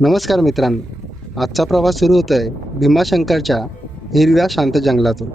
नमस्कार मित्रांनो. आजचा प्रवास सुरू होतो आहे भीमाशंकरच्या हिरव्या शांत जंगलातून.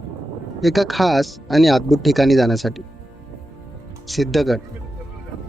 एका खास आणि अद्भुत ठिकाणी जाण्यासाठी. सिद्धगड.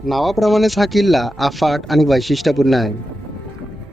नावाप्रमाणेच हा किल्ला अफाट आणि वैशिष्ट्यपूर्ण आहे.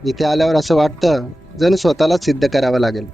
इथे आल्यावर असं वाटतं जण स्वतःलाच सिद्ध करावं लागेल.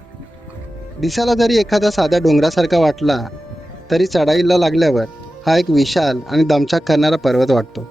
दिसायला जरी एखादा साधा डोंगरासारखा वाटला तरी चढाईला लागल्यावर हा एक विशाल आणि दमछाक करणारा पर्वत वाटतो.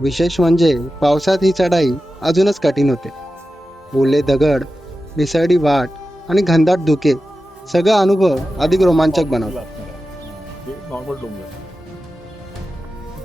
विशेष म्हणजे पावसात ही चढाई अजूनच कठीण होते. ओले दगड विसरडी वाट आणि घनदाट धुके सगळा अनुभव अधिक रोमांचक बनवतो हे नॉर्मल डोंगर.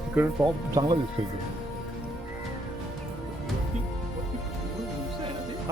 इकडे टॉप चांगला उंच आहे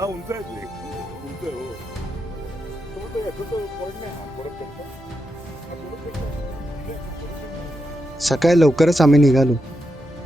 उंच आहे. सकाळी लवकरच आम्ही निघालो.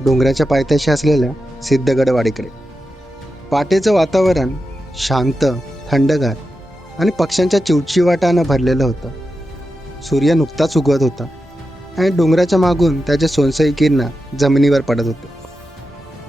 डोंगराच्या पायथ्याशी असलेल्या सिद्धगड वाडीकडे पाटेचं वातावरण शांत थंडगार आणि पक्ष्यांच्या चिवचिवाटानं भरलेलं होतं. सूर्य नुकताच उगवत होता आणि डोंगराच्या मागून त्याच्या सोनसई किरणा जमिनीवर पडत होते.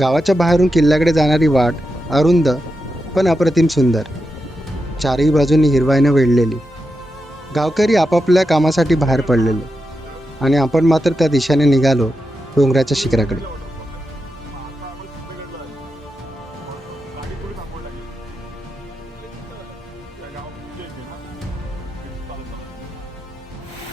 गावाच्या बाहेरून किल्ल्याकडे जाणारी वाट अरुंद पण अप्रतिम सुंदर. चारही बाजूंनी हिरवाईनं वेढलेली. गावकरी आपापल्या कामासाठी बाहेर पडलेले आणि आपण मात्र त्या दिशेने निघालो डोंगराच्या शिखराकडे.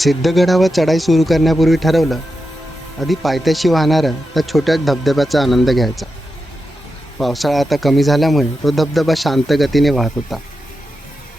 सिद्धगडावर चढाई सुरू करण्यापूर्वी ठरवलं आधी पायथ्याशी वाहणाऱ्या त्या छोट्या धबधब्याचा आनंद घ्यायचा. पावसाळा आता कमी झाल्यामुळे तो धबधबा शांत गतीने वाहत होता.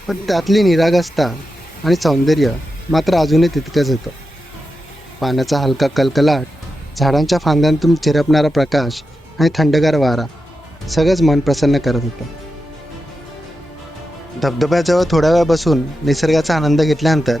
पण त्यातली निरागसता आणि सौंदर्य मात्र अजूनही तितकंच होतं. पाण्याचा हलका कलकलाट झाडांच्या फांद्यांतून चिरपणारा प्रकाश आणि थंडगार वारा सगळंच मन प्रसन्न करत होतं. धबधब्याजवळ थोड्या वेळ बसून निसर्गाचा आनंद घेतल्यानंतर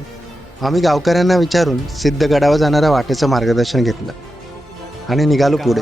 आम्ही गावकऱ्यांना विचारून सिद्धगडावर जाणाऱ्या वाटेचं मार्गदर्शन घेतलं. आणि निघालो पुढे.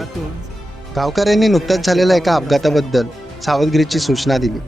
गावकऱ्यांनी नुकत्याच झालेल्या एका अपघाताबद्दल सावधगिरीची सूचना दिली.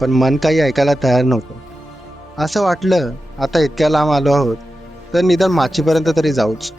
पण मन काही ऐकायला तयार नव्हतं. असं वाटलं आता इतक्या लांब आलो आहोत तर निदान माचीपर्यंत तरी जाऊच.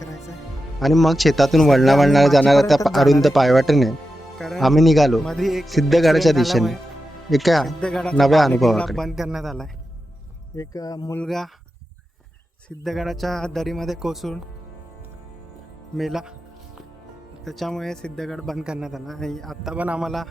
आणि मग शेतातून वळणा वळणाऱ्या जाणाऱ्या त्या अरुंद पायवाटेने आम्ही निघालो सिद्धगडाच्या दिशेने एका नव्या अनुभवाकडे. बंद करण्यात आलाय एक मुलगा सिद्धगडाच्या दरीमध्ये कोसळून मेला. त्याच्यामुळे सिद्धगड बंद करण्यात आला. आणि आत्ता पण आम्हाला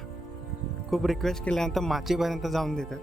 खूप रिक्वेस्ट केल्यानंतर माचीपर्यंत जाऊन देतात.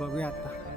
बघूया आता.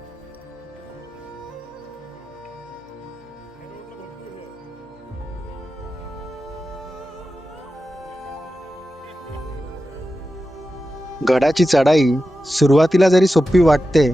गडाची चढाई सुरुवातीला जरी सोपी वाटते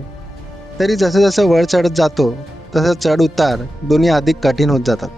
तरी जसं जसं वर चढत जातो तसं चढ उतार दोन्ही अधिक कठीण होत जातात.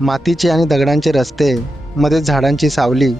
मातीचे आणि दगडांचे रस्ते मध्ये झाडांची सावली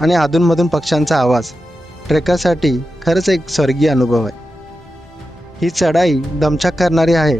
आणि अधूनमधून पक्ष्यांचा आवाज ट्रेकरसाठी खरंच एक स्वर्गीय अनुभव आहे. ही चढाई दमछाक करणारी आहे.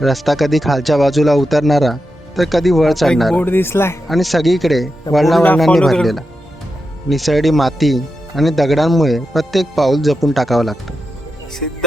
रस्ता कधी खालच्या बाजूला उतरणारा तर कधी वर चढणारा आणि सगळीकडे त्या वळणा बोर्डला वळणांनी follow कर. भरलेला निसरडी माती आणि दगडांमुळे प्रत्येक पाऊल जपून टाकावं लागतं.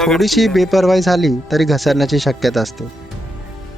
थोडीशी. बेपरवाई झाली तरी घसरण्याची शक्यता असते.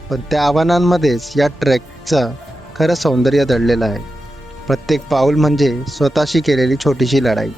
पण त्या आव्हानांमध्येच या ट्रेकचं खरं सौंदर्य दडलेलं आहे. प्रत्येक पाऊल म्हणजे स्वतःशी केलेली छोटीशी लढाई.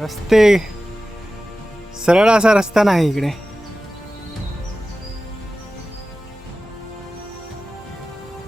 रस्ते सरळ असा रस्ता नाही इकडे.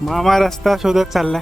मामा रस्ता शोधत चाललाय.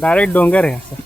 डायरेक्ट डोंगर आहे असं.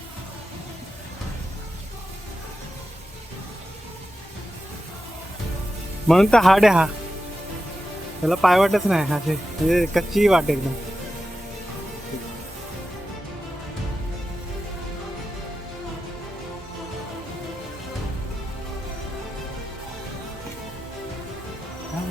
म्हणून तर हार्ड आहे हा. त्याला पायवाटच नाही असे. म्हणजे कच्ची वाट एकदम.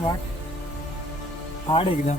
वाट. हाड एकदम.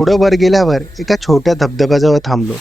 थोडं वर गेल्यावर एका छोट्या धबधब्याजवळ थांबलो.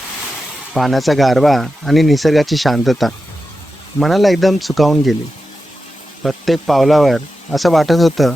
पाण्याचा गारवा आणि निसर्गाची शांतता. मनाला एकदम चुकावून गेली. प्रत्येक पावलावर असं वाटत होतं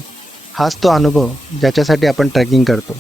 हाच तो अनुभव ज्याच्यासाठी आपण ट्रेकिंग करतो.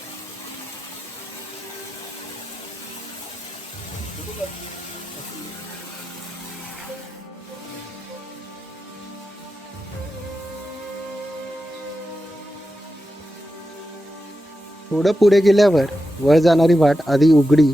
थोडं पुढे गेल्यावर वर जाणारी वाट आधी उघडी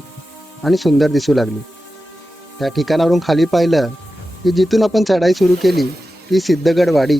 आणि सुंदर दिसू लागली. त्या ठिकाणावरून खाली पाहिलं की जिथून आपण चढाई सुरू केली ती सिद्धगडवाडी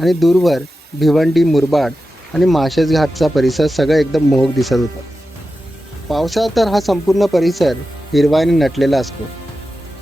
आणि दूरवर भिवंडी मुरबाड आणि माशेज घाटचा परिसर सगळं एकदम मोहक दिसत होता. पावसाळ्यात तर हा संपूर्ण परिसर हिरवाईने नटलेला असतो.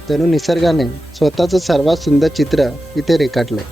जणू निसर्गाने स्वतःचं सर्वात सुंदर चित्र इथे रेखाटलंय.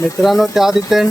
मित्रांनो त्या तिथे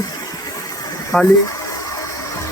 खाली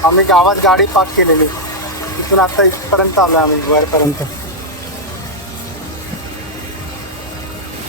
आम्ही गावात गाडी पार्क केलेली. तिथून आता इथपर्यंत आलो आम्ही वरपर्यंत.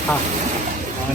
हां.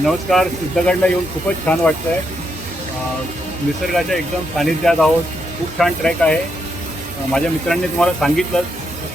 नमस्कार सिद्धगडला येऊन खूपच छान वाटतं आहे निसर्गाच्या एकदम सानिध्यात आहोत. खूप छान ट्रॅक आहे. माझ्या मित्रांनी तुम्हाला सांगितलं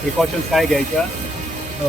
प्रिकॉशन्स काय घ्यायच्या.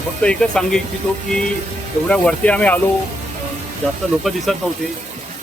फक्त एकच सांगू इच्छितो की एवढ्या वरती आम्ही आलो जास्त लोक दिसत नव्हते.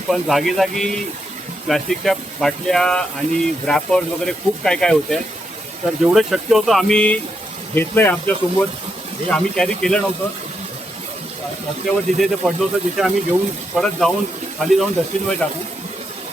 पण जागी जागी प्लॅस्टिकच्या बाटल्या आणि रॅपर्स वगैरे खूप काय काय होते. तर जेवढं शक्य होतं आम्ही घेतलं आहे आमच्यासोबत हे आम्ही कॅरी केलं नव्हतं. रस्त्यावर जिथे ते पडलं होतं तिथे आम्ही घेऊन परत जाऊन खाली जाऊन डस्टबिनमध्ये टाकू.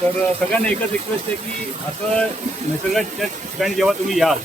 तर सगळ्यांना एकच रिक्वेस्ट आहे की असं निसर्गाच्या ठिकाणी जेव्हा तुम्ही याल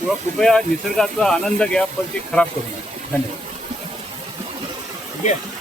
तेव्हा कृपया निसर्गाचा आनंद घ्या पण ते खराब करू नये धन्यवाद. ठीक आहे?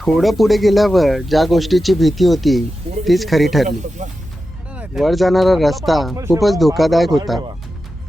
थोडं पुढे गेल्यावर ज्या गोष्टीची भीती होती तीच खरी ठरली. वर जाणारा रस्ता खूपच धोकादायक होता.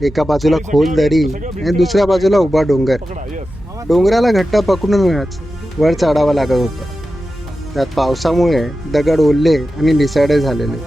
एका बाजूला खोल दरी आणि दुसऱ्या बाजूला उभा डोंगर. डोंगराला घट्ट पकडूनच वर चढावं लागत होत. त्यात पावसामुळे दगड ओलले आणि निसडे झालेले.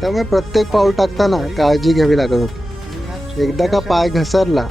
त्यामुळे प्रत्येक पाऊल टाकताना काळजी घ्यावी लागत होती. एकदा का पाय घसरला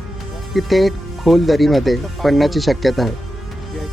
की थेट खोल दरीमध्ये पडण्याची शक्यता आहे.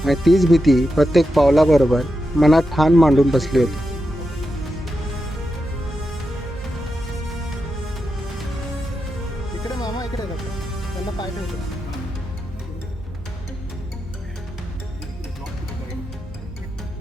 आणि तीच भीती प्रत्येक पावलाबरोबर मनात ठाण मांडून बसली होती.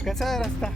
कसा आहे रस्ता?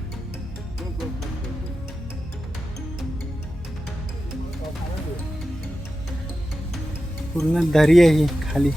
पूर्ण दरी आहे ही खाली.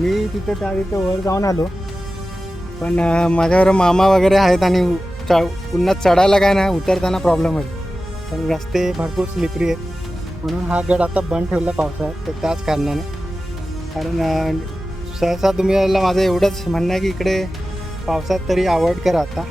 मी तिथे त्या तिथे वर जाऊन आलो. पण माझ्यावर मामा वगैरे आहेत आणि च पुन्हा चढायला काय नाही उतरताना प्रॉब्लेम होईल पण रस्ते भरपूर स्लिपरी आहेत. म्हणून हा गड आता बंद ठेवला पावसाळ्यात तर त्याच कारणाने. कारण सहसा तुम्ही माझं एवढंच म्हणणं आहे की इकडे पावसात तरी अवॉइड करा आता.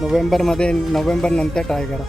नोव्हेंबरमध्ये नोव्हेंबर नंतर ट्राय करा.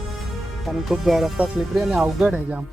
कारण खूप रस्ता स्लिपरी आणि अवघड आहे जाम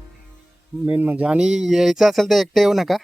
मेन म्हणजे आणि यायचं असेल तर एकटे येऊ नका.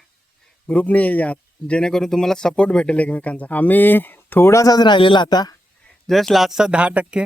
ग्रुपने या. जेणेकरून तुम्हाला सपोर्ट भेटेल एकमेकांचा. आम्ही थोडासाच राहिलेला आता. जस्ट लास्टचा दहा टक्के.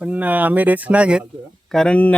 पण आम्ही रिस्क नाही घेत. कारण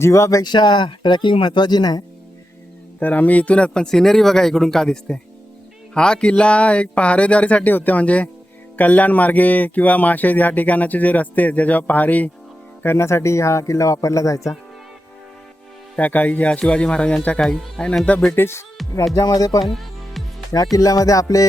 जीवापेक्षा ट्रेकिंग महत्त्वाची नाही. तर आम्ही इथूनच पण सिनेरी बघा इकडून का दिसते. हा किल्ला एक पहारेदारीसाठी होते. म्हणजे कल्याण मार्गे किंवा माशेज ह्या ठिकाणाचे जे रस्ते आहेत, ज्याच्यावर पहारी करण्यासाठी हा किल्ला वापरला जायचा. त्या काळी शिवाजी महाराजांच्या काळी आणि नंतर ब्रिटिश राज्यामध्ये पण या किल्ल्यामध्ये आपले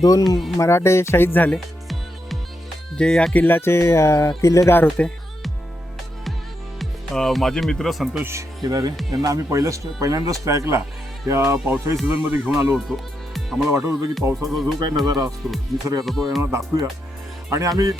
दोन मराठे शहीद झाले जे या किल्ल्याचे किल्लेदार होते. माझे मित्र संतोष केदारे यांना आम्ही पहिल्या पहिल्यांदाच ट्रॅकला या पावसाळी सीझनमध्ये घेऊन आलो होतो. आम्हाला वाटत होतं की पावसाचा जो काही नजारा असतो निसर्गाचा तो यांना दाखवूया. आणि आम्ही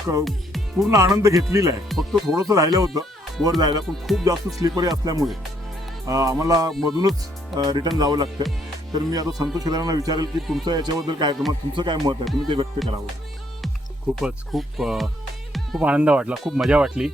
पूर्ण आनंद घेतलेला आहे. फक्त थोडंसं राहिलं होतं वर जायला पण खूप जास्त स्लिपरी असल्यामुळे आम्हाला मधूनच रिटर्न जावं लागतं. तर मी आता संतोष केदारांना विचारेल की तुमचं याच्याबद्दल काय तुम्हाला तुमचं काय मत आहे? तुम्ही ते व्यक्त करावं. खूपच खूप खूप आनंद वाटला खूप मजा वाटली.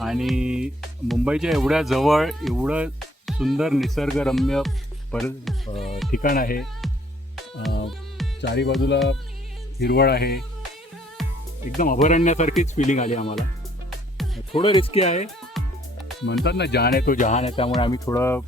आणि मुंबईच्या एवढ्या जवळ एवढं सुंदर निसर्गरम्य पर ठिकाण आहे. चारी बाजूला हिरवळ आहे. एकदम अभयारण्यासारखीच फिलिंग आली आम्हाला. थोडं रिस्की आहे. म्हणतात ना जहान आहे तो जहान आहे त्यामुळे आम्ही थोडं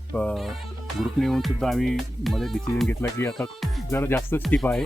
ग्रुपने येऊन सुद्धा आम्ही मध्ये डिसिजन घेतला की आता जरा जास्त स्टिप आहे.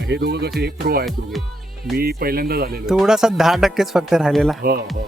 हे दोघं कसे हे प्रो आहेत दोघे. मी पहिल्यांदा झालेलो. थोडासा दहा टक्केच फक्त राहिलेला. हो हो हो.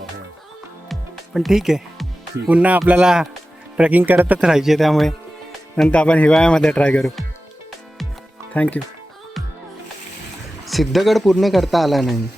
पण ठीक आहे. पुन्हा आपल्याला ट्रेकिंग करतच राहायची त्यामुळे. नंतर आपण हिवाळ्यामध्ये ट्राय करू. थँक्यू सिद्धगड पूर्ण करता आला नाही.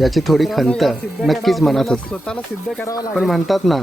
याची थोडी खंत नक्कीच मनात होती. स्वतःला सिद्ध करावं पण म्हणतात ना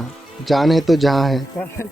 जान है तो जहा है कारण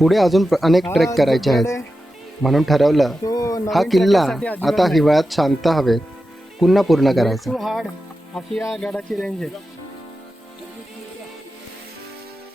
पुढे अजून अनेक ट्रेक करायचे आहेत. आहे, म्हणून ठरवलं हा किल्ला आता. हिवाळ्यात शांत हवेत. पुन्हा पूर्ण करायचा.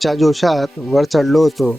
च्या जोशात वर चढलो होतो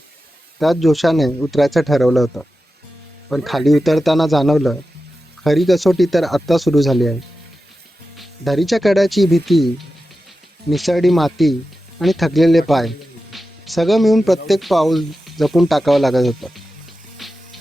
त्याच जोशाने उतरायचं ठरवलं होतं. पण खाली उतरताना जाणवलं खरी कसोटी तर आत्ता सुरू झाली आहे. दरीच्या कड्याची भीती निसरडी माती आणि थकलेले पाय सगळं मिळून प्रत्येक पाऊल जपून टाकावं लागत होतं.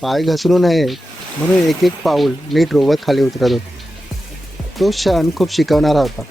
पाय घसरू नये म्हणून एक एक पाऊल नीट रोवत खाली उतरत होतो. तो क्षण खूप शिकवणारा होता.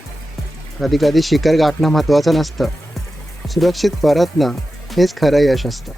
कधी कधी शिखर गाठणं महत्त्वाचं नसतं. सुरक्षित परतणं हेच खरं यश असतं.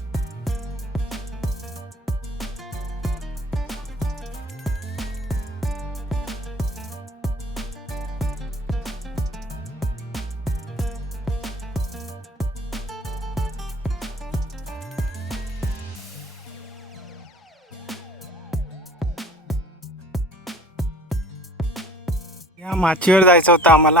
या माचीवर जायचं होतं आम्हाला.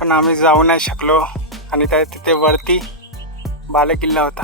पण आम्ही जाऊ नाही शकलो आणि त्या तिथे वरती बालेकिल्ला होता.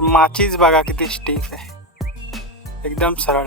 माचीच बघा किती स्टीफ आहे. एकदम सरळ.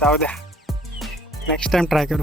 जाऊ द्या. नेक्स्ट टाइम ट्राय करू.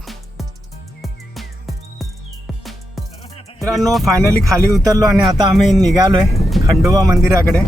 मित्रांनो फायनली खाली उतरलो आणि आता आम्ही निघालो आहे खंडोबा मंदिराकडे.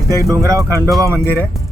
इथे एक डोंगराव खंडोबा मंदिर आहे.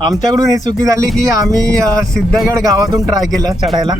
आमच्याकडून ही चुकी झाली की आम्ही सिद्धगड गावातून ट्राय केलं चढायला.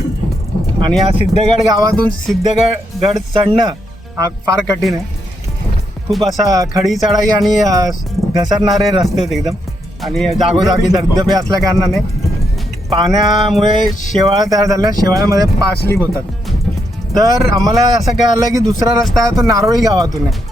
आणि या सिद्धगड गावातून सिद्धगड गड चढणं हा फार कठीण आहे. खूप असा खडी चढाई आणि घसरणारे रस्ते आहेत एकदम. आणि जागोजागी धबधबे असल्या कारणाने पाण्यामुळे शेवाळा तयार झाल्या शेवाळ्यामध्ये पाच स्लिप होतात. तर आम्हाला असं कळलं की दुसरा रस्ता आहे तो नारोळी गावातून आहे.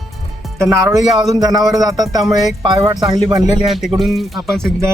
तर नारोळी गावातून जनावरं जातात त्यामुळे एक पायवाट चांगली बनलेली आहे. तिकडून आपण सिद्ध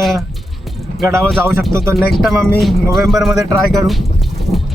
गडावर जाऊ शकतो. तर नेक्स्ट टाइम आम्ही नोव्हेंबरमध्ये ट्राय करू.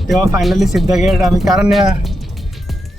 तेव्हा फायनली सिद्धगड आम्ही कारण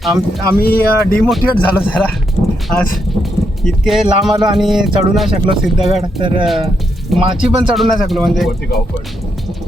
आम आम्ही डिमोटिवेट झालो जरा. आज इतके लांब आलो आणि चढू नाही शकलो सिद्धगड तर माची पण चढू नाही शकलो म्हणजे.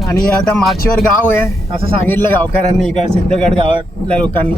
आणि आता माचीवर गाव आहे असं सांगितलं गावकऱ्यांनी इकडे सिद्धगड गावातल्या लोकांनी.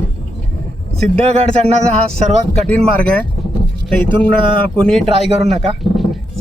सिद्धगड चढण्याचा हा सर्वात कठीण मार्ग आहे. तर इथून कुणीही ट्राय करू नका.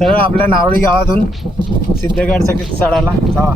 सरळ आपल्या नारोळी गावातून सिद्धगड चढायला जावा.